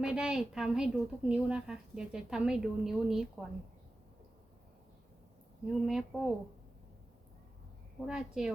ไม่ได้ทำให้ดูทุกนิ้วนะคะ เดี๋ยวจะทำให้ดูนิ้วนี้ก่อน นิ้วแม่โป้พูราเจล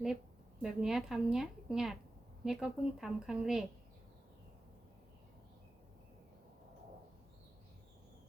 เล็บแบบนี้ทำเนี้ยยากเนี่ยก็เพิ่งทำครั้งแรก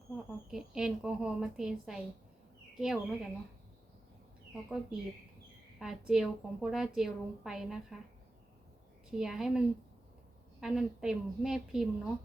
ก็เอาเกแอลกอฮอล์มาเทใส่แก้วเมื่อกี้เนาะแล้วก็บีบอ่าเจลของโพล่าเจลลงไปนะคะ เคลียให้มัน อันนั้นเต็มแม่พิมพ์เนาะ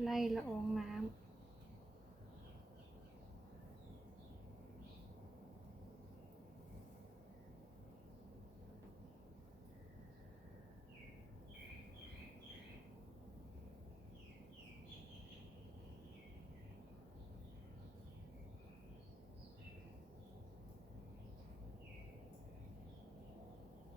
ไล่ละอองน้ำ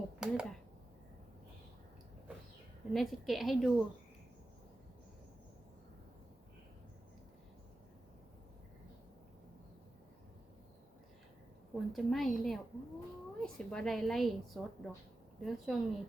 อบด้วยจ้ะเดี๋ยวแม่จะแกะให้ดู ฝนจะไหม้แล้ว โอ้ยสิบ่ได้ไล่สดดอก เดี๋ยวช่วงนี้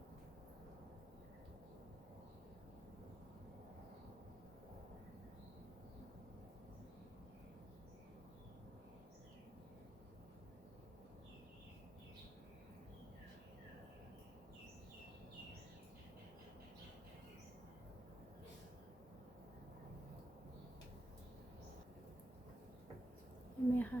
ไหมคะ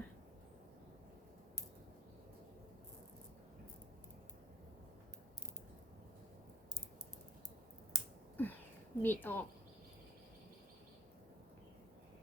บีออก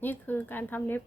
นี่คือการทำเล็บ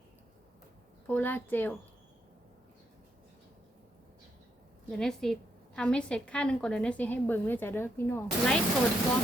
โพลาเจล เดี๋ยวนสซีทำให้เสร็จค่าหนึ่งก่อนเดี๋ยวนสซีให้เบิ่งด้วยจ้ะเด้อพี่น้องไลฟ์สดก่อน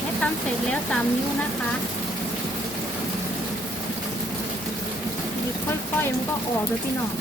ให้ทำเสร็จแล้วสามนิ้วนะคะ บีบค่อยมันก็ออกเลยพี่น้อง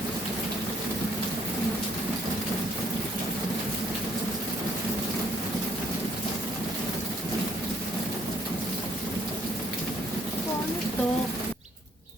ฝนตก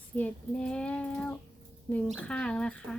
เสร็จแล้วหนึ่งข้างนะคะ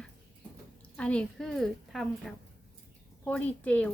อันนี้คือทำกับโพลีเจล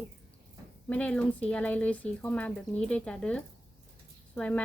ไม่ได้ลงสีอะไรเลยสีเข้ามาแบบนี้ด้วยจ้ะเด้อ สวยไหม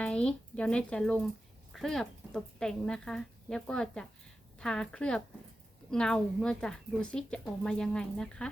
เดี๋ยวเนตจะลงเคลือบตกแต่งนะคะ แล้วก็จะ ทาเคลือบเงาเมื่อจะดูซิจะออกมายังไงนะคะ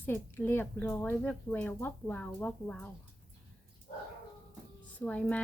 เสร็จเรียบร้อยแวบแวววับวาววับวาวสวยไหม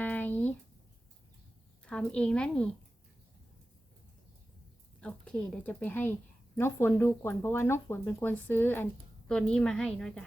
ทำเองนะนี่ โอเค เดี๋ยวจะไปให้น้องฝนดูก่อนเพราะว่าน้องฝนเป็นคนซื้ออันตัวนี้มาให้เนาะจ้ะ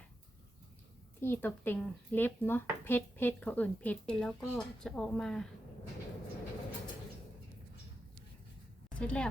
ที่ตกแต่งเล็บเนาะเพชรเพชรเขาเอิ่นเพชรแล้วก็จะออกมา เสร็จแล้ว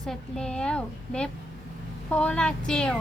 เสร็จแล้วเล็บโพลาเจล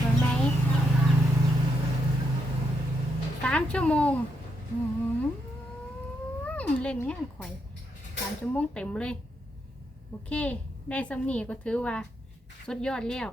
สวยไหมสามชั่วโมงเล่นงานข่อยสามชั่วโมงเต็มเลย โอเค ได้สำนีก็ถือว่า สุดยอดแล้ว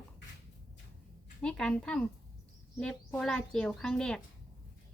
ในการทำ เล็บโพลาเจลครั้งแรก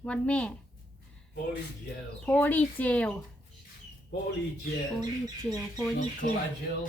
วันแม่ Polygel. โพลีเจล โพ Polygel. ลีเจลโพลี Not เจล collagel.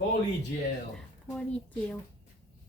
Polygel. โพลีเจล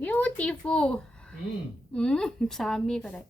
beautiful Mm. อืมสามีก็ได้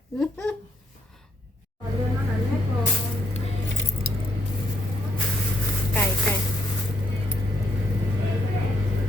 ไก่ไก่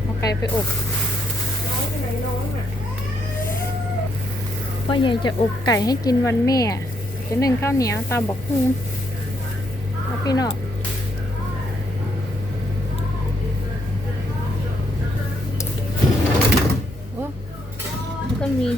เอาไก่ไปอบ พ่อใหญ่จะอบไก่ให้กินวันแม่ จะนึ่งข้าวเหนียวตามบอกฮูเอาพี่น้องโอ้มันก็มี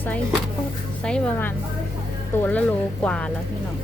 ไซส์ไซส์ประมาณตัวละโลกว่าแล้วพี่น้อง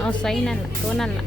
เอาไซส์นั่นแหละตัวนั่นแหละ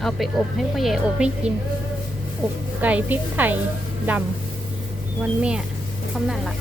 เอาไปอบให้พ่อใหญ่อบให้กิน อบไก่พริกไทยดำวันแม่ ทำนั่นแหละ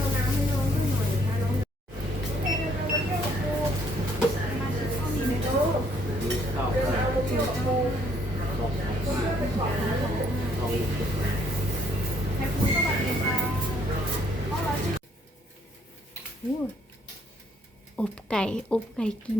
อบไก่ อบไก่กิน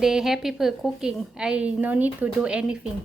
Today happy for cooking. I no need to do anything.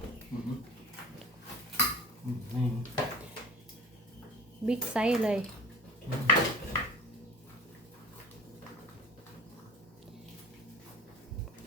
Big size เลย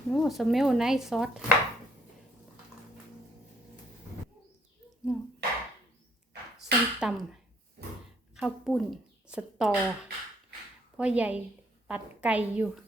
โอ้ smell nice sauce เนาะส้มตำข้าวปุ้น สตอ พ่อใหญ่ตัดไก่อยู่ส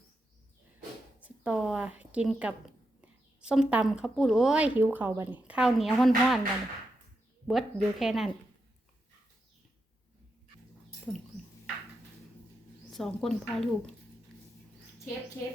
ตอกินกับส้มตำข้าวปุ้นโอ้ยหิวเขาวบัดนข้าวเหนียวห้อนๆบัดนเบิดอยู่แค่นั้นปุ่นๆสองคนพ่อลูก เชฟเชฟ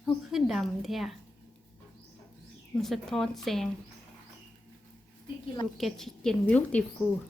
เขาขึ้นดำแท้อะมันสะท้อนแสง Look at chicken beautiful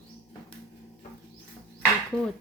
so good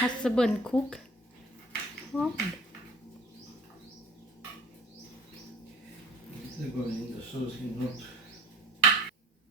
husband cook oh. They're going in the sauce in not.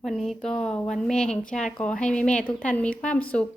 วันนี้ก็วันแม่แห่งชาติขอให้แม่แม่ๆทุกท่านมีความสุขจ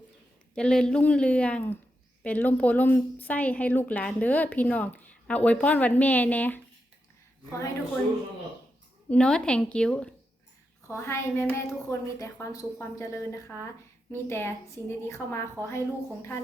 เจริญรุ่งเรือง เป็นลมโพล่มไส้ให้ลูกหลานเด้อพี่น้องเอาอวยพรวันแม่แน่ขอให้ทุกคนเนาะ thank you ขอให้แม่ๆทุกคนมีแต่ความสุขความเจริญนะคะ มีแต่สิ่งดีๆเข้ามาขอให้ลูกของท่าน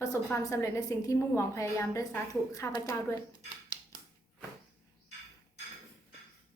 ประสบความสำเร็จในสิ่งที่มุ่งหวังพยายามด้วยสาธุข้าพเจ้าด้วย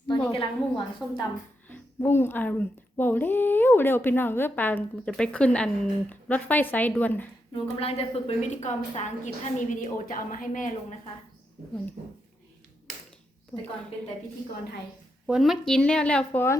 ตอนนี้กำลังมุ่งหวังส้มตวุ่งอ่าเว้าเร็วเร็วพี่น้องเอ้อปานจะไปขึ้นอันรถไฟสายด่วนำหนูกำลังจะฝึกเป็นวิธีกรภาษาอังกฤษ ถ้ามีวิดีโอจะเอามาให้แม่ลงนะคะ แต่ก่อนเป็นแต่พิธีกรไทย ฝนมากินแล้วแล้วฝน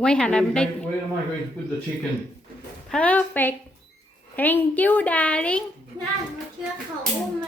ไว้หา Where, ลำ am ได้ I- where am I going to put the chicken? perfect thank you darling นั่นมาเชื่อเขาอุ้มมาบอกมา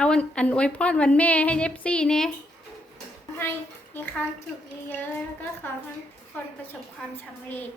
เอาอันอันอวยพรวันแม่ให้เอฟซี่เนี่ยให้มีความสุขเยอะๆแล้วก็ขอให้คนประสบความสำเร็จ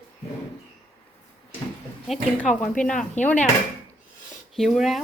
ให้กินข้าวก่อนพี่น้องหิวแล้วหิวแล้ว